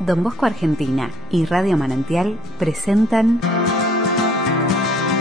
Don Bosco Argentina y Radio Manantial presentan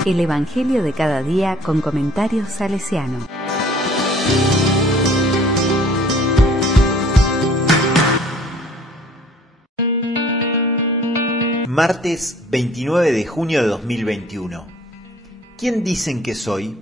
El Evangelio de cada día con comentarios salesiano. Martes 29 de junio de 2021. ¿Quién dicen que soy?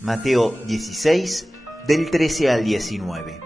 Mateo 16, del 13 al 19.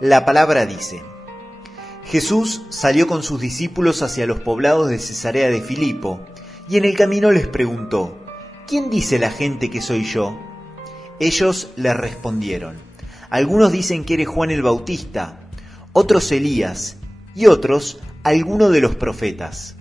La palabra dice, Jesús salió con sus discípulos hacia los poblados de Cesarea de Filipo, y en el camino les preguntó, ¿quién dice la gente que soy yo? Ellos le respondieron, algunos dicen que eres Juan el Bautista, otros Elías, y otros alguno de los profetas.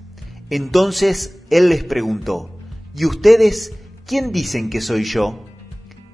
Entonces él les preguntó, ¿y ustedes quién dicen que soy yo?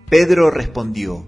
Pedro respondió,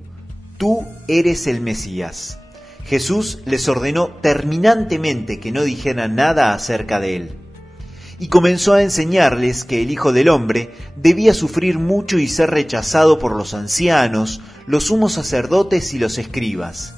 tú eres el Mesías. Jesús les ordenó terminantemente que no dijeran nada acerca de él. Y comenzó a enseñarles que el Hijo del Hombre debía sufrir mucho y ser rechazado por los ancianos, los sumos sacerdotes y los escribas,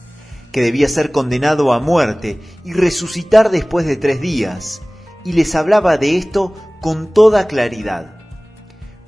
que debía ser condenado a muerte y resucitar después de tres días, y les hablaba de esto con toda claridad.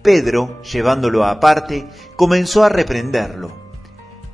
Pedro, llevándolo aparte, comenzó a reprenderlo.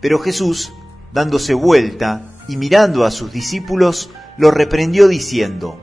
Pero Jesús, dándose vuelta, y mirando a sus discípulos, lo reprendió diciendo,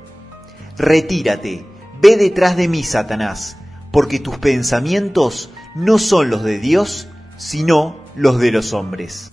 Retírate, ve detrás de mí, Satanás, porque tus pensamientos no son los de Dios, sino los de los hombres.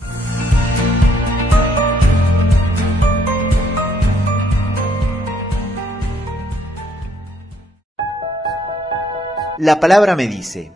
La palabra me dice,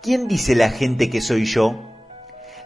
¿quién dice la gente que soy yo?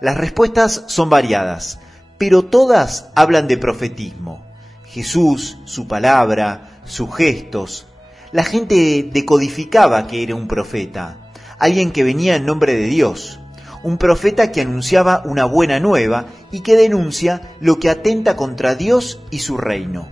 Las respuestas son variadas, pero todas hablan de profetismo. Jesús, su palabra, sus gestos. La gente decodificaba que era un profeta, alguien que venía en nombre de Dios, un profeta que anunciaba una buena nueva y que denuncia lo que atenta contra Dios y su reino.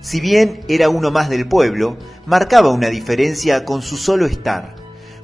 Si bien era uno más del pueblo, marcaba una diferencia con su solo estar,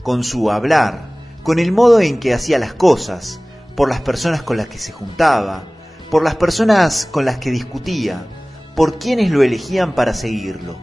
con su hablar, con el modo en que hacía las cosas, por las personas con las que se juntaba, por las personas con las que discutía, por quienes lo elegían para seguirlo.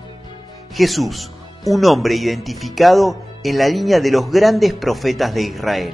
Jesús, un hombre identificado en la línea de los grandes profetas de Israel.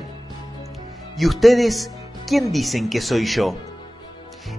¿Y ustedes quién dicen que soy yo?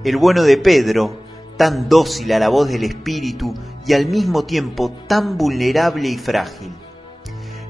El bueno de Pedro, tan dócil a la voz del Espíritu y al mismo tiempo tan vulnerable y frágil.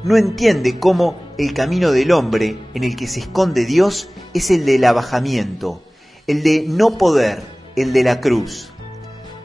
No entiende cómo el camino del hombre en el que se esconde Dios es el del abajamiento, el de no poder, el de la cruz.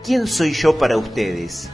¿Quién soy yo para ustedes?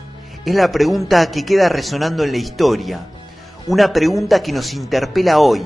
Es la pregunta que queda resonando en la historia, una pregunta que nos interpela hoy,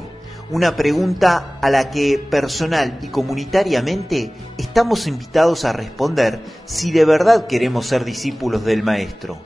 una pregunta a la que personal y comunitariamente estamos invitados a responder si de verdad queremos ser discípulos del Maestro.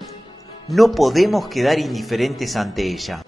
No podemos quedar indiferentes ante ella.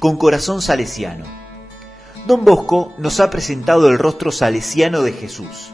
Con corazón salesiano. Don Bosco nos ha presentado el rostro salesiano de Jesús.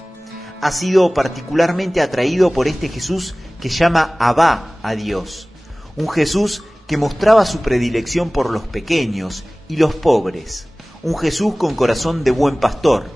Ha sido particularmente atraído por este Jesús que llama Abba a Dios, un Jesús que mostraba su predilección por los pequeños y los pobres, un Jesús con corazón de buen pastor,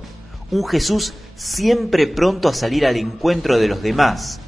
un Jesús siempre pronto a salir al encuentro de los demás,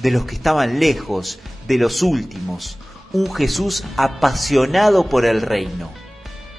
de los que estaban lejos, de los últimos, un Jesús apasionado por el reino.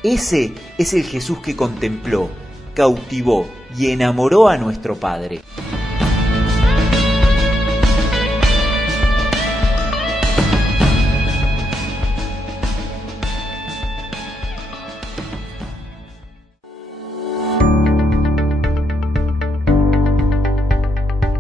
Ese es el Jesús que contempló, cautivó y enamoró a nuestro Padre.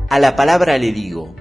A la palabra le digo,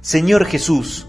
Señor Jesús,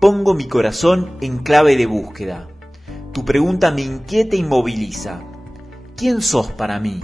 pongo mi corazón en clave de búsqueda tu pregunta me inquieta y moviliza. ¿Quién sos para mí?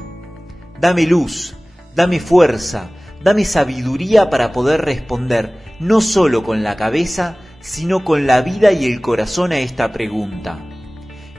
Dame luz, dame fuerza, dame sabiduría para poder responder no solo con la cabeza, sino con la vida y el corazón a esta pregunta.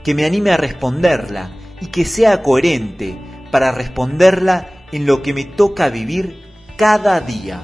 Que me anime a responderla y que sea coherente para responderla en lo que me toca vivir cada día.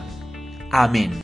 Amén.